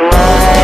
Why?